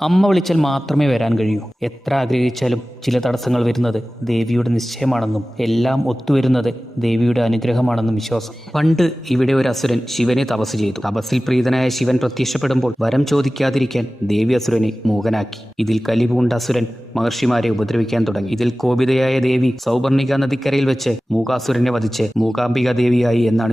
അമ്മ വിളിച്ചാൽ മാത്രമേ വരാൻ കഴിയൂ. എത്ര ആഗ്രഹിച്ചാലും ചില തടസ്സങ്ങൾ വരുന്നത് ദേവിയുടെ നിശ്ചയമാണെന്നും എല്ലാം ഒത്തുവരുന്നത് ദേവിയുടെ അനുഗ്രഹമാണെന്നും വിശ്വാസം. പണ്ട് ഇവിടെ ഒരു അസുരൻ ശിവനെ തപസ് ചെയ്തു. തപസ്സിൽ പ്രീതനായ ശിവൻ പ്രത്യക്ഷപ്പെടുമ്പോൾ വരം ചോദിക്കാതിരിക്കാൻ ദേവി അസുരനെ മൂകനാക്കി. ഇതിൽ കലിപൂണ്ട അസുരൻ മഹർഷിമാരെ ഉപദ്രവിക്കാൻ തുടങ്ങി. ഇതിൽ കോപിതയായ ദേവി സൗപർണിക നദിക്കരയിൽ വെച്ച് മൂകാസുരനെ വധിച്ച് മൂകാംബിക ദേവിയായി എന്നാണ്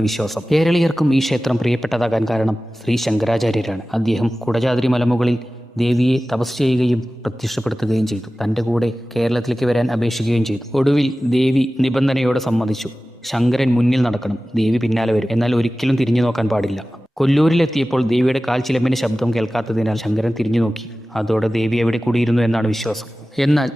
വിശ്വാസം. കേരളീയർക്കും ഈ ക്ഷേത്രം പ്രിയപ്പെട്ടതാകാൻ കാരണം ശ്രീ ശങ്കരാചാര്യരാണ്. അദ്ദേഹം കുടജാതിരി മലമുകളിൽ ദേവിയെ തപസ് ചെയ്യുകയും പ്രത്യക്ഷപ്പെടുത്തുകയും ചെയ്തു. തന്റെ കൂടെ കേരളത്തിലേക്ക് വരാൻ അപേക്ഷിക്കുകയും ചെയ്തു. ഒടുവിൽ ദേവി നിബന്ധനയോടെ സമ്മതിച്ചു. ശങ്കരൻ മുന്നിൽ നടക്കണം. ദേവി പിന്നാലെ വരും. എന്നാൽ ഒരിക്കലും തിരിഞ്ഞു നോക്കാൻ പാടില്ല. കൊല്ലൂരിലെത്തിയപ്പോൾ ദേവിയുടെ കാൽ ചിലമ്പിന് ശബ്ദം കേൾക്കാത്തതിനാൽ ശങ്കരൻ തിരിഞ്ഞു നോക്കി. അതോടെ ദേവി എവിടെ കൂടിയിരുന്നു എന്നാണ് വിശ്വാസം. എന്നാൽ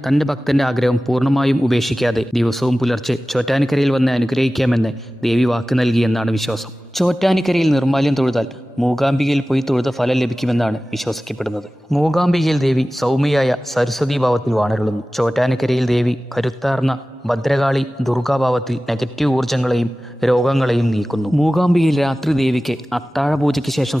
തന്റെ ഭക്തന്റെ ആഗ്രഹം പൂർണമായും ഉപേക്ഷിക്കാതെ ദിവസവും പുലർച്ചെ ചോറ്റാനിക്കരയിൽ വന്ന് അനുഗ്രഹിക്കാമെന്ന് ദേവി വാക്ക് നൽകിയെന്നാണ് വിശ്വാസം. ചോറ്റാനിക്കരയിൽ നിർമ്മാല്യം തൊഴുതാൽ മൂകാംബികയിൽ പോയി തൊഴുത ഫലം ലഭിക്കുമെന്നാണ് വിശ്വസിക്കപ്പെടുന്നത്. മൂകാംബികയിൽ ദേവി സൗമ്യയായ സരസ്വതി ഭാവത്തിൽ വാണരുളുന്നു. ചോറ്റാനിക്കരയിൽ ദേവി കരുത്താർന്ന ഭദ്രകാളി ദുർഗാഭാവത്തിൽ നെഗറ്റീവ് ഊർജങ്ങളെയും രോഗങ്ങളെയും നീക്കുന്നു. മൂകാംബികയിൽ രാത്രി ദേവിക്ക് അത്താഴ പൂജയ്ക്ക് ശേഷം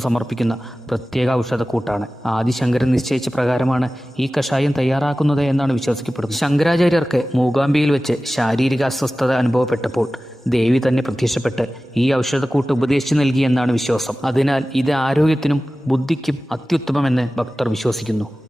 സമർപ്പിക്കുന്ന പ്രത്യേക ഔഷധക്കൂട്ടാണ് ആദിശങ്കരൻ നിശ്ചയിച്ച പ്രകാരമാണ് ഈ കഷായം തയ്യാറാക്കുന്നത് എന്നാണ് വിശ്വസിക്കപ്പെടുന്നത്. ശങ്കരാചാര്യർക്ക് മൂകാംബിയിൽ വെച്ച് ശാരീരിക അസ്വസ്ഥത അനുഭവപ്പെട്ടപ്പോൾ ദേവി തന്നെ പ്രത്യക്ഷപ്പെട്ട് ഈ ഔഷധക്കൂട്ട് ഉപദേശിച്ചു നൽകി എന്നാണ് വിശ്വാസം. അതിനാൽ ഇത് ആരോഗ്യത്തിനും ബുദ്ധിക്കും അത്യുത്തമമെന്ന് ഭക്തർ വിശ്വസിക്കുന്നു.